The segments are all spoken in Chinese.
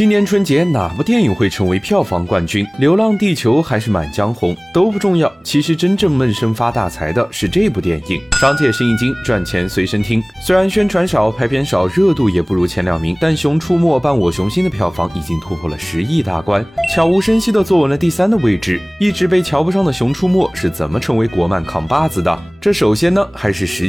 今年春节哪部电影会成为票房冠军？《流浪地球》还是《满江红》都不重要，其实真正闷声发大财的是这部电影。商界生意经，赚钱随身听。虽然宣传少、拍片少、热度也不如前两名，但《熊出没·伴我雄心》的票房已经突破了十亿大关，悄无声息地坐稳了第三的位置。一直被瞧不上的《熊出没》是怎么成为国漫扛把子的？这首先呢，还是时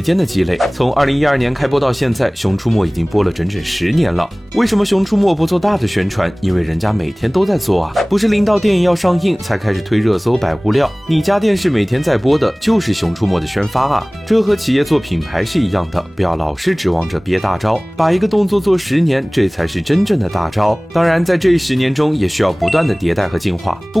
间的积累。从二零一二年开播到现在，《熊出没》已经播了整整十年了。为什么《熊出没》不做大的宣传？因为人家每天都在做啊，不是临到电影要上映才开始推热搜摆物料。你家电视每天在播的就是《熊出没》的宣发啊，这和企业做品牌是一样的，不要老是指望着憋大招，把一个动作做十年，这才是真正的大招。当然，在这十年中，也需要不断的迭代和进化。不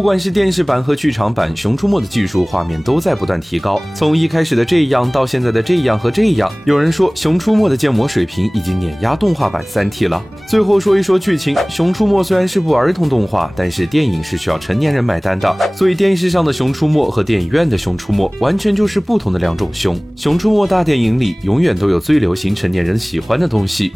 管是电视版和剧场版，《熊出没》的技术画面都在不断提高。从一开始的这样到现在的这样和这样，有人说《熊出没》的建模水平已经碾压动画版《三体》了。最后说一说剧情，《熊出没》虽然是部儿童动画，但是电影是需要成年人买单的，所以电视上的《熊出没》和电影院的《熊出没》完全就是不同的两种熊。《熊出没》大电影里永远都有最流行成年人喜欢的东西，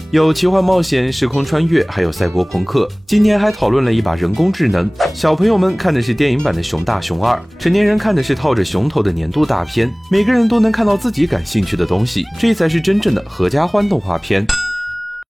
有奇幻冒险、时空穿越，还有赛博朋克。今年还讨论了一把人工智能。小朋友们看的是电影版的《熊大熊二》，成年人看的是套着熊头的年度大片。每个人都能看到自己感兴趣的东西，这才是真正的合家欢动画片。